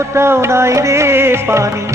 কোথাও নাই রে পানি,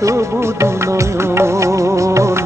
তবু দুনয়ন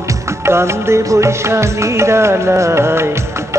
কান্দে বৈশা নিরালায়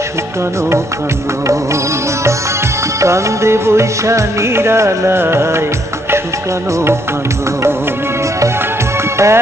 শুকানো কান কান্দে বৈশা নিরালায় শুকানো কান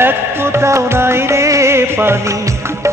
এক কোথাও নাই রে পানি,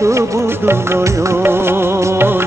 তবু দুনয়ন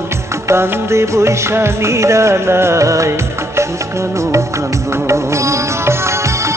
কান্দে বৈশা নিরালায় শুকানো কান্দন।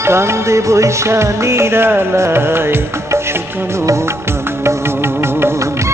কান্দে বৈশা নিরালায় শুকানো কান্দন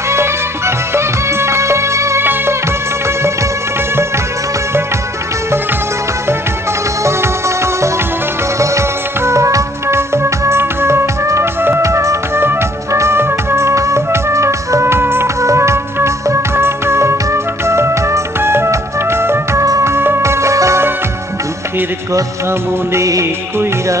দুঃখের কথা মনে কইরা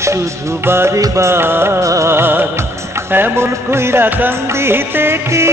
শুধু বারে বার। এমন কইরা কান্দিতে কি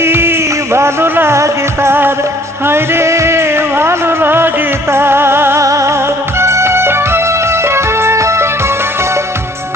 ভালো লাগে তার? হায় রে ভালো লাগে তার।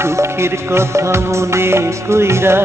দুঃখের কথা মনে কইরা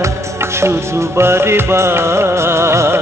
শুধু বারে বার।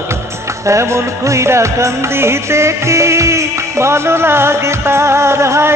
এমন কইরা কান্দিতে কি ভালো লাগে তার? হায়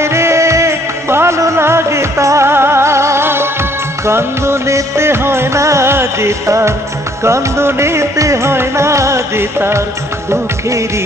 না যে তার কান্দনেতে হয় না যে তার দুঃখেরই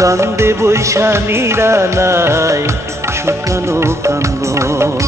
কান্দে বৈশা নিরালায়, শুকানো কান্দন।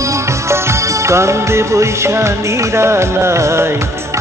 কান্দে বৈশা নিরালায়,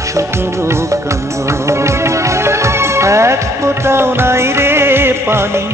শুকনো কান্দন। এক ফোটাও নাই রে পানি,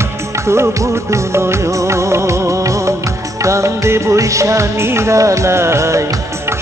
তবু দুনয়ন কান্দে বৈশা নিরালায়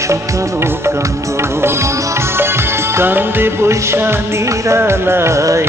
শুকনো কান্দন কান্দে বৈশা নিরালায়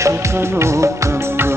শুকনো কান্দন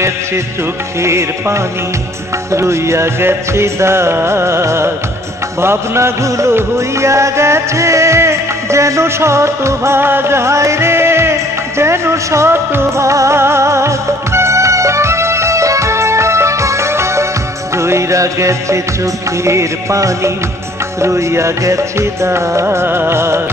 গেছে চোখের পানি, রইয়া গেছে দাগ। ভাবনাগুলো হইয়া গেছে, যেন শতভাগ, হায় রে, যেন শতভাগ। রইয়া গেছে চোখের পানি, রইয়া গেছে দাগ।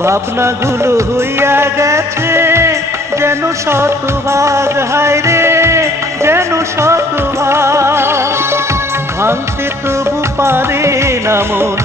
ভাবনাগুলো হইয়া গেছে, যেন শতভাগ, হায় রে ভাঙতে তবু পারে না মন,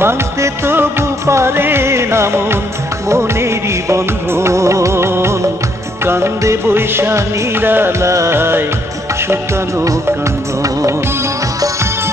ভাঙতে তবু পারে না মন, মনেরই বন্ধন। কান্দে বৈশা নিরালায় শুকানো কান্দন।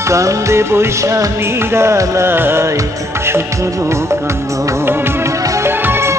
কান্দে বৈশা নিরালায় শুকনো কান্দন।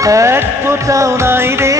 এক ফোটাও নাই রে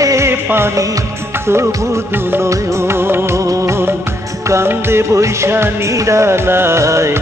পানি, তবু দুনয়ন কান্দে বৈশা নিরালায়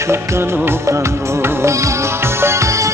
শুকানো কান্দন।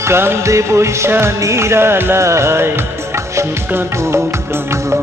কান্দে বৈশা নিরালায় শুকানো কান্দন।